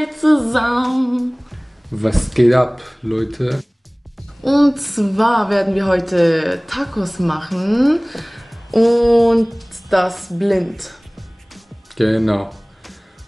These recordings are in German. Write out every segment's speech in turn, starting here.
Hi zusammen. Was geht ab, Leute? Und zwar werden wir heute Tacos machen und das blind. Genau.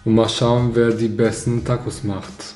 Und mal schauen, wer die besten Tacos macht.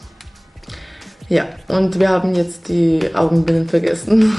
Ja, und wir haben jetzt die Augenbinden vergessen.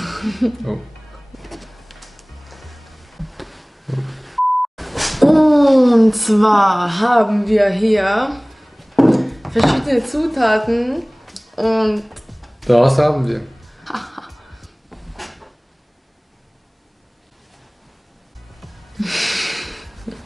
Oh. Und zwar haben wir hier verschiedene Zutaten und Das haben wir.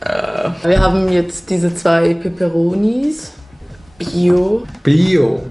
wir haben jetzt diese zwei Peperonis, Bio, Bio.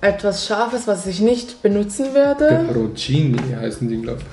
etwas Scharfes, was ich nicht benutzen werde. Peperoncini heißen die, glaube ich.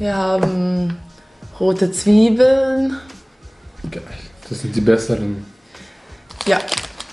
Wir haben rote Zwiebeln. Geil. Das sind die besseren. Ja,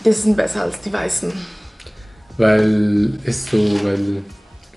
die sind besser als die weißen. Weil ist so, weil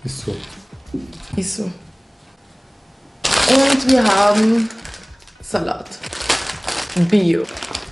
ist so. Ist so. Und wir haben Salat. Bio.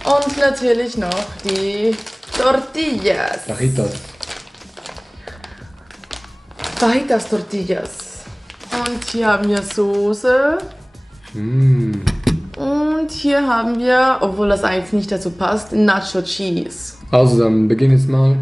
Und natürlich noch die Tortillas. Fajitas. Fajitas Tortillas. Und hier haben wir Soße. Mm. Und hier haben wir, obwohl das eigentlich nicht dazu passt, Nacho Cheese. Also dann beginn jetzt mal.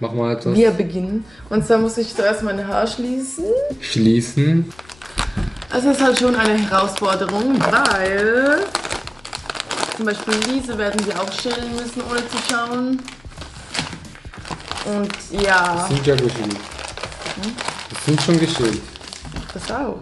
Mach mal etwas. Wir beginnen. Und zwar muss ich zuerst meine Haare schließen. Schließen. Es ist halt schon eine Herausforderung, weil zum Beispiel diese werden wir auch schälen müssen, ohne zu schauen. Und ja, Sind ja geschält. Das sind schon geschält. das auch.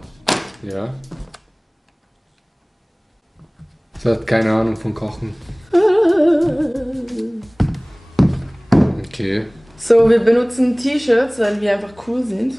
Ja. Sie hat keine Ahnung von Kochen. Okay. So, wir benutzen T-Shirts, weil wir einfach cool sind.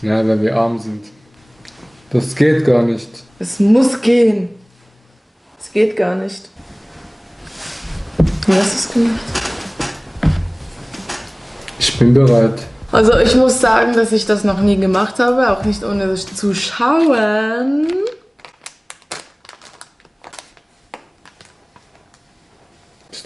Ja, weil wir arm sind. Das geht gar nicht. Es muss gehen. Es geht gar nicht. Du hast es gemacht. Ich bin bereit. Also ich muss sagen, dass ich das noch nie gemacht habe, auch nicht ohne zu schauen.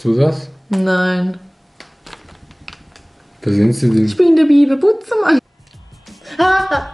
Du das? Nein. Wer sind sie Ich denn? bin der Biber Butzemann.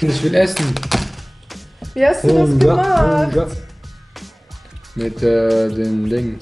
Ich will essen. wie hast du das gemacht? Hunger. Mit äh, dem Ding.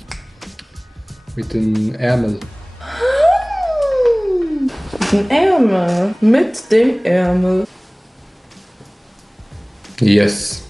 Mit dem Ärmel. Mit dem Ärmel. Mit dem Ärmel. Yes.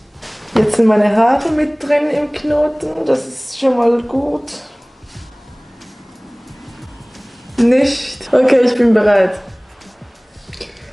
Jetzt sind meine Haare mit drin im Knoten. Das ist schon mal gut. Nicht. Okay, ich bin bereit.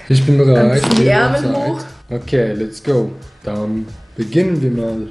Ich bin bereit. die Ärmel hoch. Okay, let's go. Dann beginnen wir mal.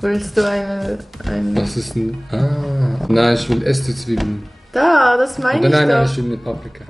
Willst du eine. eine Was ist denn. Ah. Nein, ich will echte Zwiebeln. da, das meine ich nein, nein, doch. ich will eine Paprika.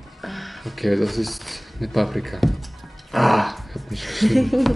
Okay, das ist eine Paprika. Ah,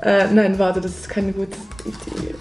Äh, nein, warte, das ist keine gute Idee.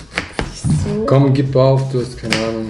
So. Komm, gib auf, du hast keine Ahnung.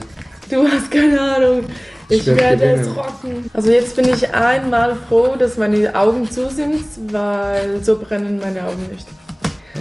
Du hast keine Ahnung. Ich, Ich werd werde es gewinnen. rocken. Also jetzt bin ich einmal froh, dass meine Augen zu sind, weil so brennen meine Augen nicht.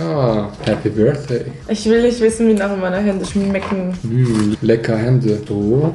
Ah, Happy Birthday. Ich will nicht wissen, wie nachher meine Hände schmecken. Mm, lecker Hände. So.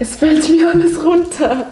Es fällt mir alles runter.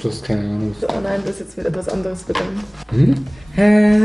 Du hast keine Ahnung. Oh nein, das ist jetzt wieder etwas anderes bekommen. Hm? Hä?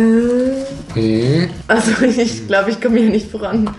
Nee. Also ich glaube, ich komme hier nicht voran.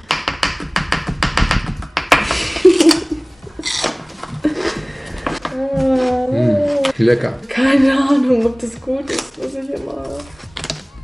Mm, lecker. Keine Ahnung, ob das gut ist, was ich hier mache.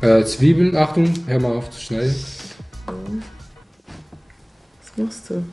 Äh, Zwiebeln, Achtung, hör mal auf zu schnell. Was machst du?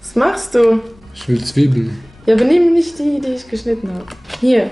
Was machst du? Ich will Zwiebeln. Ja, aber nimm nicht die, die ich geschnitten habe. Hier.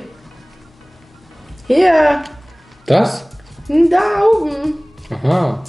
Hier. Das? Hm, Da oben. Aha.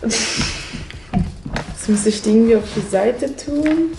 Das muss ich die irgendwie auf die Seite tun.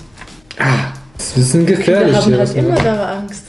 Ah, das ist ein bisschen Wir gefährlich haben hier. halt immer da Angst.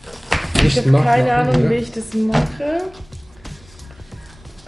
Ich habe keine machen, Ahnung, oder? wie ich das mache.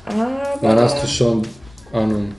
Aber, Wann hast du schon Ahnung?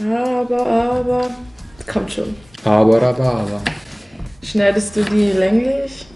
aber, aber, kommt schon. Aber, aber, aber. Schneidest du die länglich?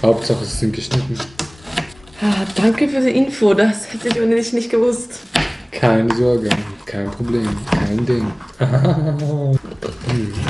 Hauptsache, es sind geschnitten. Ah, danke für die Info, das hätte ich ohne dich nicht gewusst. Keine Sorge. Kein Problem, kein Ding.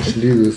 Ich liebe es,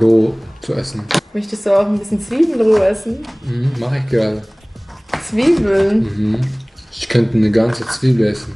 roh zu essen. Möchtest du auch ein bisschen Zwiebeln roh essen? Mhm, mach ich gerade. Zwiebeln? Mhm. Ich könnte eine ganze Zwiebel essen.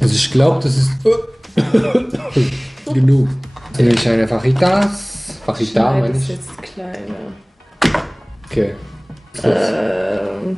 Also ich glaube, das ist genug. Nehme ich eine Fajitas. Fajita meine ich. jetzt kleiner. Okay. Ähm,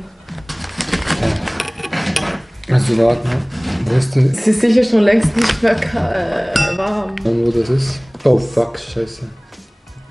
Also warte mal. Wo ist denn, es ist sicher schon längst nicht mehr äh, warm. wo das ist? Oh fuck, scheiße.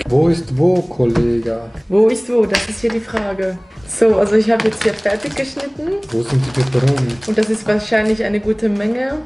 Wo ist wo, Kollege? Wo ist wo? Das ist hier die Frage. So, also ich habe jetzt hier fertig geschnitten Wo sind die Peperoni? und das ist wahrscheinlich eine gute Menge.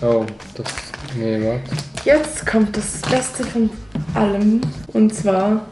Oh, das. Nee, warte. Jetzt kommt das Beste von allem und zwar.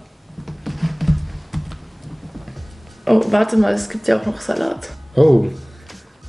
Oh, warte mal, es gibt ja auch noch Salat. Oh,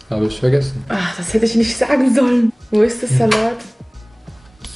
habe ich vergessen. Ach, das hätte ich nicht sagen sollen. Wo ist das Salat?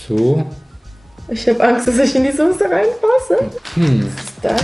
So. Ich habe Angst, dass ich in die Soße reinpasse. Hm. Was ist das?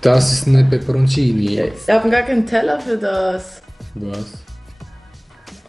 Das ist eine Peperoncini. Wir haben gar keinen Teller für das. Was?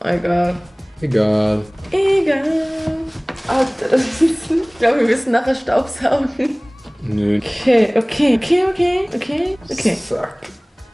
Egal. Egal. Egal. Ist, ich glaube, wir müssen nachher Staubsaugen. Nö. Okay, okay, okay, okay, okay, okay. Zack.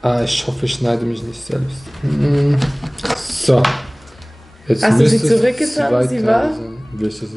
Ah, ich hoffe, ich schneide mich nicht selbst. Mhm. So. Jetzt Hast du sie zurückgetan, zwei sie war? sein. Welches ist?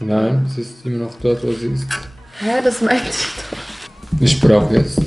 Nein, sie ist immer noch dort, wo sie ist. Hä, das meinte ich doch. Ich brauche jetzt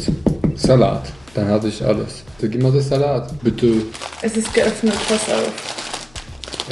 Salat. Dann hatte ich alles. So, gib mal das Salat. Bitte. Es ist geöffnet, pass auf.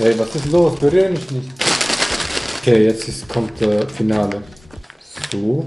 Ey, was ist los? Berühr mich nicht. Okay, jetzt ist, kommt der Finale. So.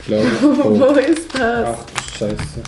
Ich glaube. Wo Oh. ist das? Ach du Scheiße.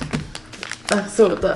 Ach so, da.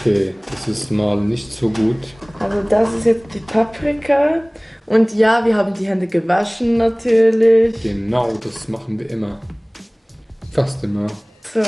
Okay, das ist mal nicht so gut. Also das ist jetzt die Paprika. Und ja, wir haben die Hände gewaschen natürlich. Genau, das machen wir immer. Fast immer. So.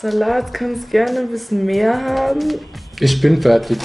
Salat kannst gerne ein bisschen mehr haben. Ich bin fertig.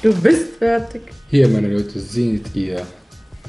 Du bist fertig. Hier, meine Leute, seht ihr.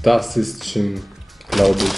Das ist schön, glaube ich.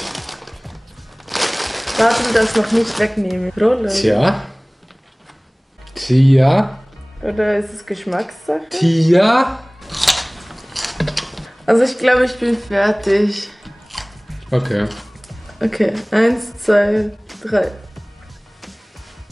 Darf du das noch nicht wegnehmen? Rolle. Tja. Tja. Oder ist es Geschmackssache? Tja. Also ich glaube, ich bin fertig. Okay. Okay, eins, zwei, drei.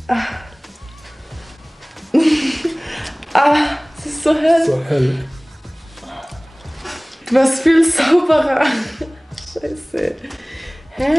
Ah. ah, es ist so hell. So hell. Du warst viel sauberer. Scheiße. Hä?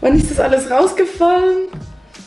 Wann ist das alles rausgefallen?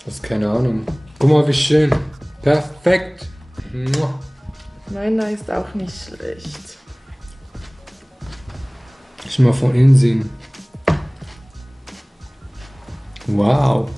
Das ist keine Ahnung. Guck mal, wie schön. Perfekt. Mua. Meiner ist auch nicht schlecht. Ich mal von innen sehen. Wow.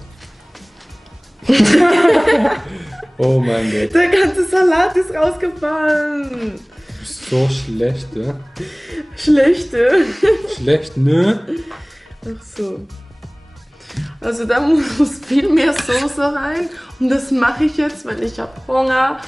oh mein Gott. Der ganze Salat ist rausgefallen. So schlecht, ja? Schlechte. Schlecht, ne? Ach so. Also da muss viel mehr Soße rein. Und das mache ich jetzt, weil ich habe Hunger.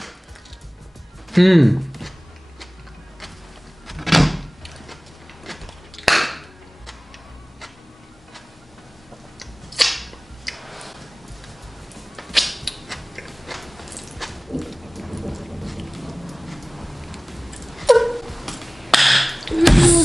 Hm.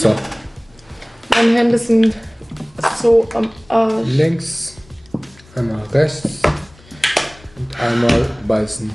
So, Meine Hände sind so am Arsch. links, einmal rechts und einmal beißen.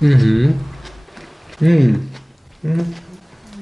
Mhm. Mhm.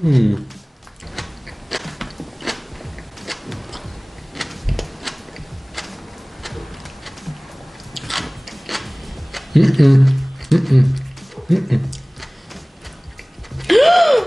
Mhm.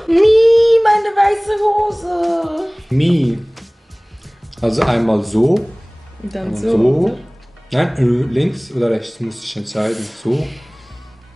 Mie, meine weiße Hose. Mi. Also einmal so, Und dann so. so. Nein, links oder rechts muss ich entscheiden. So.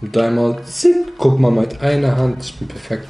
Und einmal zing. Guck mal mit einer Hand, ich bin perfekt.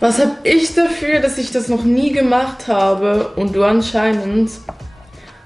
Was habe ich dafür, dass ich das noch nie gemacht habe und du anscheinend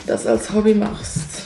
das als Hobby machst?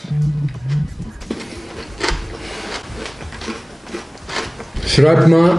Schreibt mal,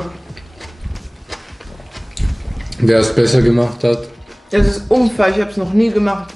wer es besser gemacht hat. Das ist Unfall, ich habe es noch nie gemacht.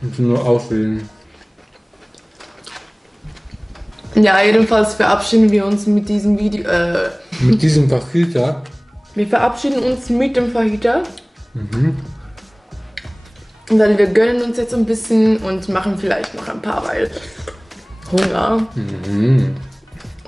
Bitte nur auswählen. Ja, jedenfalls verabschieden wir uns mit diesem Video. Äh, Mit diesem Fajita. wir verabschieden uns mit dem Fajita. Und dann wir gönnen uns jetzt ein bisschen und machen vielleicht noch ein paar, weil Hunger. Mhm.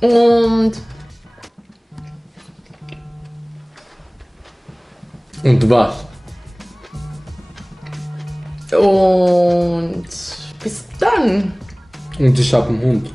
Und Und was? Und bis dann. Und ich habe einen Hund.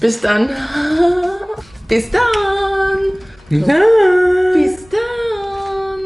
Bis dann. Bis dann. Ja. Bis dann.